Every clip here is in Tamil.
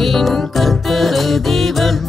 என் கத்தரு தேவன்.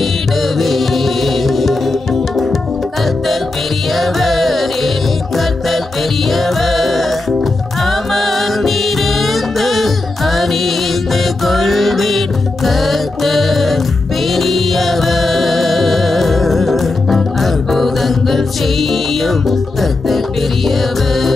கண்டிடுவே கர்த்தர் பெரியவர் கர்த்தர் பெரியவர். அமர்ந்திருந்து அறிந்து கொள்வீர். கர்த்தர் பெரியவர். அற்புதங்கள் செய்யும் கர்த்தர் பெரியவர்.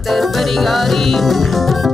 अंतर परियारी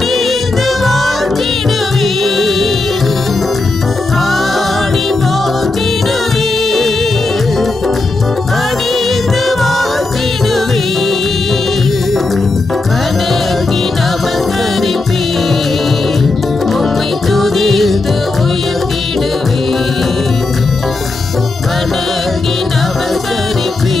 ஆசரிப்பே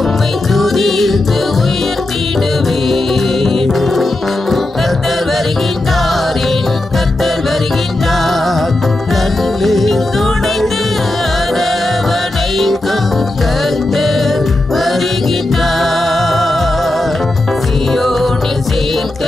உம்மை துதித்து உயர்த்திடுவே கத்தர் வருகின்றாரே கத்தர் வருகின்றார் நன்கு துணைந்து அரவணைக்கும் கத்தர் வருகின்றார் சியோனில் சேர்க்க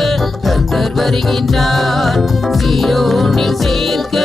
கத்தர் வருகின்றார். சியோனில் சேர்க்க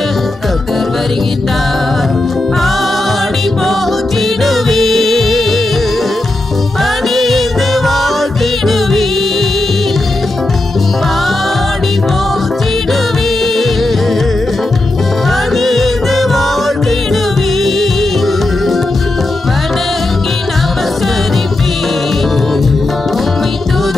கத்தர் வருகின்றார்.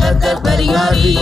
கத்தப்பரியாவி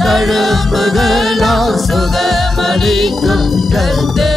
தழும்புகளா சுகமளிக்கும் கத்து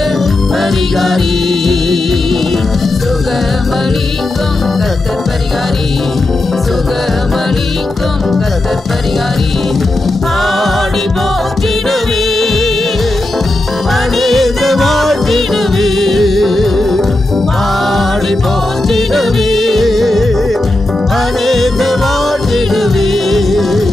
பரிகாரி. சுகமளிக்கும் கத்தப்பரிகாரி சுகமளிக்கும் கத்தப்பரிகாரி ஆடி போற்றி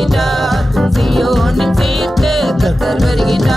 வருகின்றார் சியோனின் சேர்க்க கத்தர் வருகின்றார்.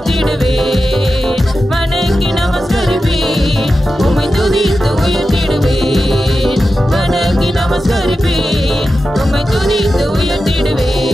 உயர்த்திடுவேன் வணக்கி நமஸ்கரிப்பேன் உமை துதித்து உயர்த்திடுவேன் வணக்கி நமஸ்கரிப்பேன் உமை துதித்து உயர்த்திடுவேன்